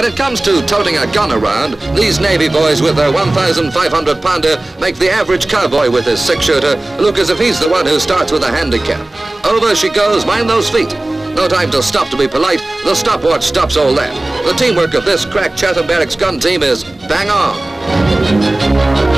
When it comes to toting a gun around, these Navy boys with their 1,500 pounder make the average cowboy with his six shooter look as if he's the one who starts with a handicap. Over she goes, mind those feet. No time to stop to be polite. The stopwatch stops all that. The teamwork of this crack Chatham Barracks gun team is bang on.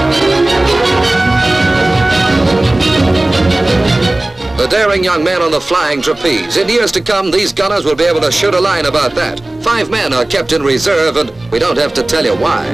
Daring young men on the flying trapeze. In years to come, these gunners will be able to shoot a line about that. Five men are kept in reserve, and we don't have to tell you why.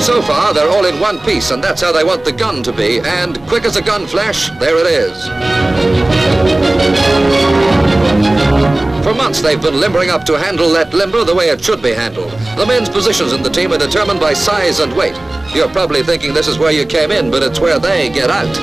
So far, they're all in one piece, and that's how they want the gun to be. And quick as a gun flash, there it is. Months, they've been limbering up to handle that limber the way it should be handled. The men's positions in the team are determined by size and weight. You're probably thinking this is where you came in, but it's where they get out.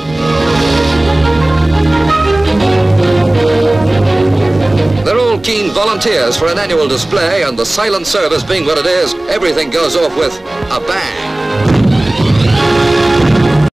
They're all keen volunteers for an annual display, and the silent service being what it is, everything goes off with a bang.